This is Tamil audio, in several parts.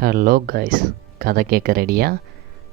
ஹலோ கைஸ் கதை கேட்க ரெடியா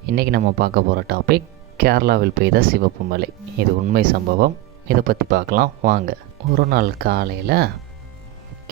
இன்றைக்கி நம்ம பார்க்க போகிற டாபிக் கேரளாவில் பெய்த சிவப்பு மலை. இது உண்மை சம்பவம். இதை பற்றி பார்க்கலாம். வாங்க. ஒரு நாள் காலையில்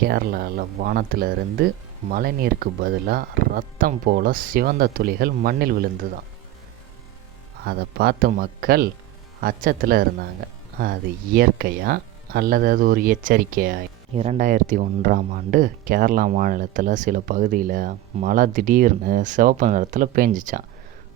கேரளாவில் வானத்தில் இருந்து மழைநீருக்கு பதிலாக ரத்தம் போல சிவந்த துளிகள் மண்ணில் விழுந்துதான். அதை பார்த்து மக்கள் அச்சத்தில் இருந்தாங்க. அது இயற்கையாக அல்லது அது ஒரு எச்சரிக்கையா இரண்டாயிரத்தி ஒன்றாம் ஆண்டு கேரளா மாநிலத்தில் சில பகுதியில் மழை திடீர்னு சிவப்பு நிறத்தில் பேஞ்சிச்சான்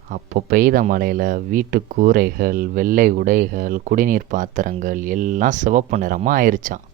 அப்போ பெய்த மழையில் வீட்டு கூரைகள் வெள்ளை உடைகள் குடிநீர் பாத்திரங்கள் எல்லாம் சிவப்பு நிறமாக ஆயிடுச்சான்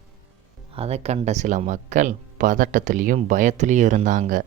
அதை கண்ட சில மக்கள் பதட்டத்துலேயும் பயத்துலேயும் இருந்தாங்க.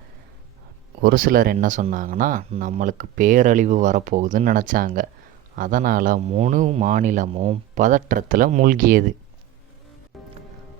ஒரு சிலர் என்ன சொன்னாங்கன்னா நம்மளுக்கு பேரழிவு வரப்போகுதுன்னு நினச்சாங்க. அதனால் முழு மாநிலமும் பதற்றத்தில் மூழ்கியது.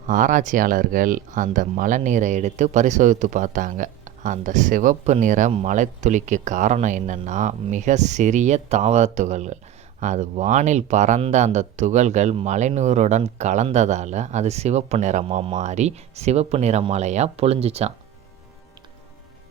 ஆராய்ச்சியாளர்கள் அந்த மழை நீரை எடுத்து பரிசோதித்து பார்த்தாங்க. அந்த சிவப்பு நிற மலைத்துளிக்கு காரணம் என்னென்னா மிக சிறிய தாவர துகள்கள். அது வானில் பறந்த அந்த துகள்கள் மழைநீருடன் கலந்ததால் அது சிவப்பு நிறமாக மாறி சிவப்பு நிற மலையாக பொழிஞ்சிச்சான்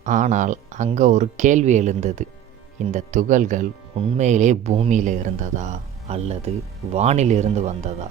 ஆனால் அங்கே ஒரு கேள்வி எழுந்தது. இந்த துகள்கள் உண்மையிலே பூமியில் இருந்ததா அல்லது வானில் இருந்து வந்ததா?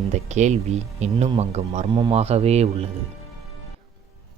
இந்த கேள்வி இன்னும் அங்கு மர்மமாகவே உள்ளது.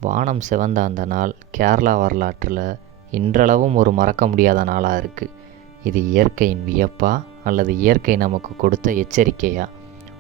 வானம் சிவந்த அந்த நாள் கேரளா வரலாற்றில் இன்றளவும் ஒரு மறக்க முடியாத நாளாக இருக்குது இது இயற்கையின் வியப்பா அல்லது இயற்கை நமக்கு கொடுத்த எச்சரிக்கையா?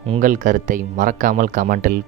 உங்கள் கருத்தை மறக்காமல் கமெண்டில்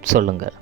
சொல்லுங்கள்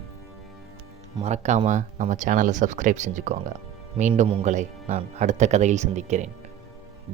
மறக்காமல் நம்ம சேனலை சப்ஸ்கிரைப் செஞ்சுக்கோங்க. மீண்டும் உங்களை நான் அடுத்த கதையில் சந்திக்கிறேன்.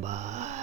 பாய்.